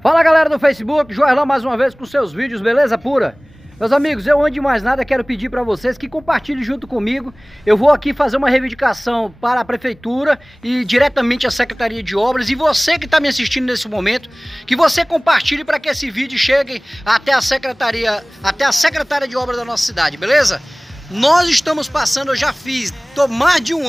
Fala galera do Facebook, Joelão mais uma vez com seus vídeos, beleza pura? Meus amigos, eu antes de mais nada quero pedir para vocês que compartilhem junto comigo. Eu vou aqui fazer uma reivindicação para a Prefeitura e diretamente a Secretaria de Obras. E você que está me assistindo nesse momento, que você compartilhe para que esse vídeo chegue até a Secretaria, até a Secretária de Obras da nossa cidade, beleza? Nós estamos passando, eu já fiz, estou mais de um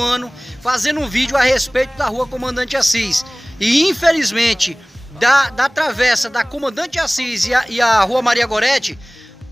ano fazendo um vídeo a respeito da rua Comandante Assis. E infelizmente da, da travessa da Comandante Assis e a, e a Rua Maria Gorete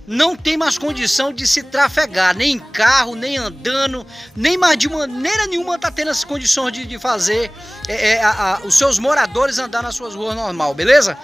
não tem mais condição de se trafegar, nem em carro, nem andando, nem mais de maneira nenhuma está tendo as condições de, de fazer é, é, a, a, os seus moradores andar nas suas ruas normal, beleza?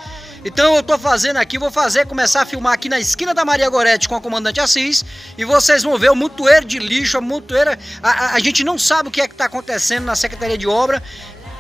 Então eu tô fazendo aqui, vou fazer, começar a filmar aqui na esquina da Maria Gorete com a Comandante Assis e vocês vão ver o mutueiro de lixo, a mutueira, a, a, a gente não sabe o que é que está acontecendo na Secretaria de Obra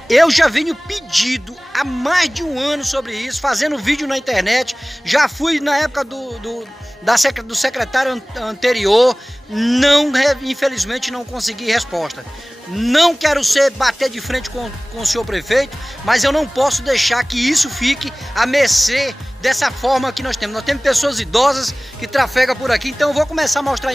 eu já venho pedido há mais de um ano sobre isso, fazendo vídeo na internet. Já fui na época do, do, da, do secretário anterior, não, infelizmente não consegui resposta. Não quero ser bater de frente com, com o senhor prefeito, mas eu não posso deixar que isso fique a mercê dessa forma que nós temos. Nós temos pessoas idosas que trafegam por aqui, então eu vou começar a mostrar a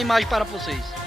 imagem para vocês.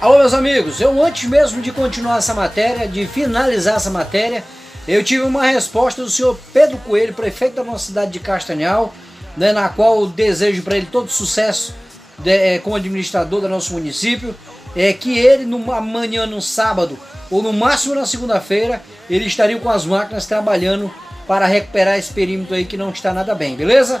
Alô meus amigos, eu antes mesmo de continuar essa matéria, de finalizar essa matéria, eu tive uma resposta do senhor Pedro Coelho, prefeito da nossa cidade de Castanhal, né, na qual eu desejo para ele todo sucesso de, é, como administrador do nosso município, é que ele no, amanhã, no sábado, ou no máximo na segunda-feira, ele estaria com as máquinas trabalhando para recuperar esse perímetro aí que não está nada bem, beleza?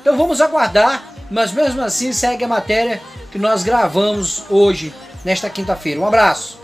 Então vamos aguardar, mas mesmo assim segue a matéria que nós gravamos hoje nesta quinta-feira. Um abraço.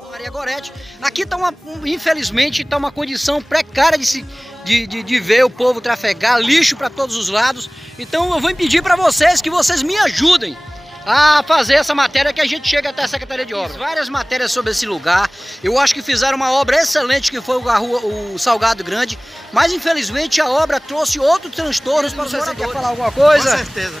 Maria Gorete, aqui está uma, infelizmente, está uma condição precária de, se, de, de, de ver o povo trafegar, lixo para todos os lados. Então eu vou pedir para vocês que vocês me ajudem a fazer essa matéria que a gente chega até a Secretaria de Obras. Várias matérias sobre esse lugar. Eu acho que fizeram uma obra excelente que foi o, rua, o Salgado Grande, mas infelizmente a obra trouxe outros transtornos para os Você quer falar alguma coisa? Com certeza,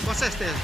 com certeza.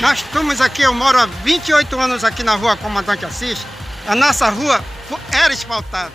Nós estamos aqui, eu moro há 28 anos aqui na rua Comandante Assis. A nossa rua era asfaltada.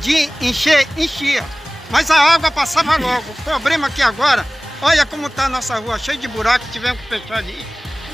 De encher, enchia. Mas a água passava logo. O problema aqui agora, olha como está a nossa rua, cheia de buracos, tivemos que fechar ali.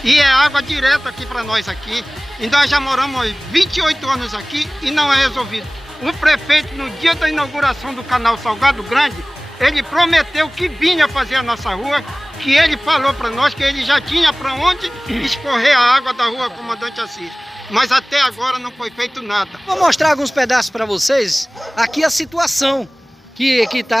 E é água direta aqui para nós aqui. E nós já moramos 28 anos aqui e não é resolvido. O prefeito, no dia da inauguração do canal Salgado Grande, ele prometeu que vinha fazer a nossa rua, que ele falou para nós que ele já tinha para onde escorrer a água da rua Comandante Assis. Mas até agora não foi feito nada. Vou mostrar alguns pedaços para vocês. Aqui a situação que está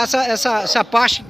essa, essa, essa parte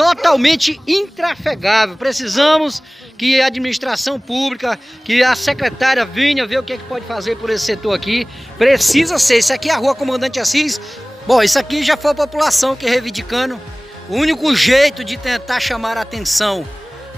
totalmente intrafegável. Precisamos que a administração pública, que a secretária venha ver o que, é que pode fazer por esse setor aqui. Precisa ser. Isso aqui é a rua Comandante Assis. Bom, isso aqui já foi a população que reivindicando. O único jeito de tentar chamar a atenção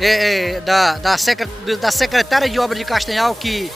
é, é, da, da, da secretária de obra de Castanhal, que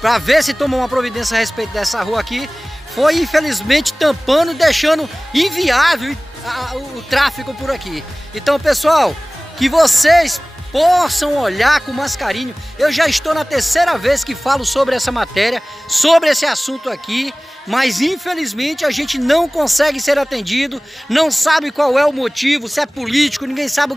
para ver se toma uma providência a respeito dessa rua aqui, foi infelizmente tampando e deixando inviável a, o, o tráfego por aqui. Então, pessoal, que vocês possam olhar com mais carinho. Eu já estou na terceira vez que falo sobre essa matéria, sobre esse assunto aqui, mas infelizmente a gente não consegue ser atendido, não sabe qual é o motivo, se é político, ninguém sabe o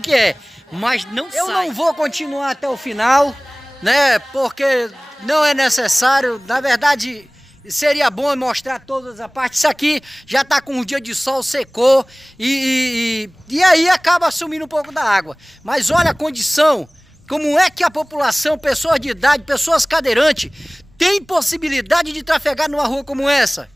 que é. Mas não Eu sai. não vou continuar até o final, né? Porque não é necessário, na verdade, seria bom mostrar todas as partes. Isso aqui já está com um dia de sol, secou e, e, e aí acaba assumindo um pouco da água. Mas olha a condição, como é que a população, pessoas de idade, pessoas cadeirantes, tem possibilidade de trafegar numa rua como essa?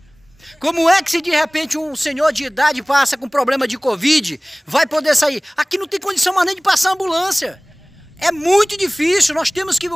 Como é que se de repente um senhor de idade passa com problema de Covid, vai poder sair? Aqui não tem condição mais nem de passar ambulância. É muito difícil, nós temos que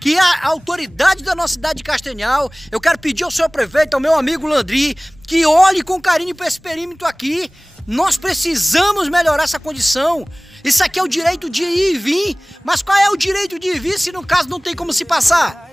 que a autoridade da nossa cidade de Castanhal, eu quero pedir ao seu prefeito, ao meu amigo Landri, que olhe com carinho para esse perímetro aqui. Nós precisamos melhorar essa condição. Isso aqui é o direito de ir e vir, mas qual é o direito de ir e vir se no caso não tem como se passar?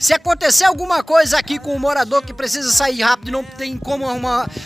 Se acontecer alguma coisa aqui com o um morador que precisa sair rápido e não tem como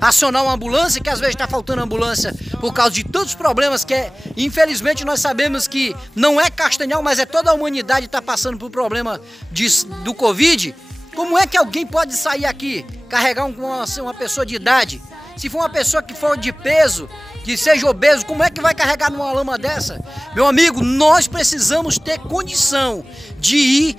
acionar uma ambulância, que às vezes está faltando ambulância por causa de tantos problemas que é, infelizmente nós sabemos que não é Castanhal, mas é toda a humanidade está passando por problema de, do Covid. Como é que alguém pode sair aqui, carregar uma, uma pessoa de idade? Se for uma pessoa que for de peso, que seja obeso, como é que vai carregar numa lama dessa? Meu amigo, nós precisamos ter condição de ir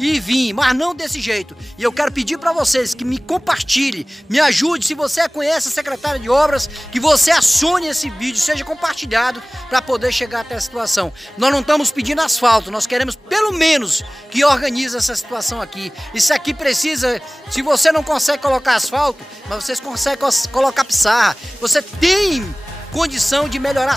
e vir, mas não desse jeito. E eu quero pedir para vocês que me compartilhe, me ajude, se você conhece a secretária de obras, que você acione esse vídeo, seja compartilhado para poder chegar até a situação. Nós não estamos pedindo asfalto, nós queremos pelo menos que organize essa situação aqui. Isso aqui precisa, se você não consegue colocar asfalto, mas vocês conseguem colocar pissarra, você tem condição de melhorar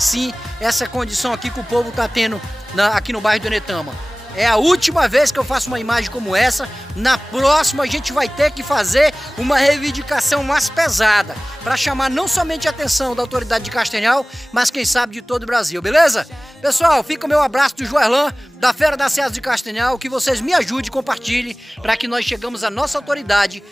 sim essa condição aqui que o povo está tendo na, aqui no bairro do Netama. É a última vez que eu faço uma imagem como essa. Na próxima a gente vai ter que fazer uma reivindicação mais pesada para chamar não somente a atenção da autoridade de Castanhal, mas quem sabe de todo o Brasil, beleza? Pessoal, fica o meu abraço do Joerlan, da Feira da Ceasa de Castanhal, que vocês me ajudem, compartilhem para que nós chegamos à nossa autoridade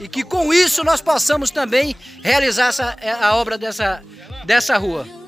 e que com isso nós possamos também realizar essa, a obra dessa, dessa rua.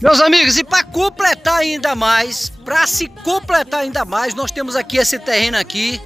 Meus amigos, e para completar ainda mais, para se completar ainda mais, nós temos aqui esse terreno aqui,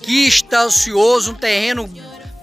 que está ocioso, um terreno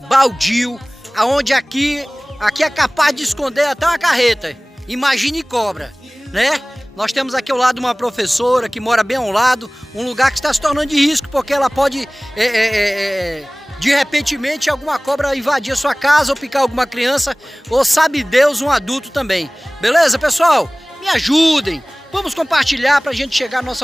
baldio, aonde aqui, aqui é capaz de esconder até uma carreta. Imagine cobra, né? Nós temos aqui ao lado uma professora que mora bem ao lado, um lugar que está se tornando de risco, porque ela pode, é, é, é, é de repentemente, alguma cobra invadir a sua casa ou picar alguma criança, ou sabe Deus, um adulto também. Beleza, pessoal? Me ajudem, vamos compartilhar para a gente chegar à nossa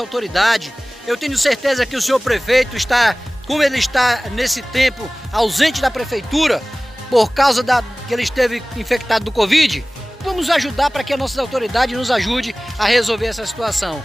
autoridade. Eu tenho certeza que o senhor prefeito está, como ele está nesse tempo ausente da prefeitura, por causa da, que ele esteve infectado do Covid, vamos ajudar para que a nossa autoridade nos ajude a resolver essa situação.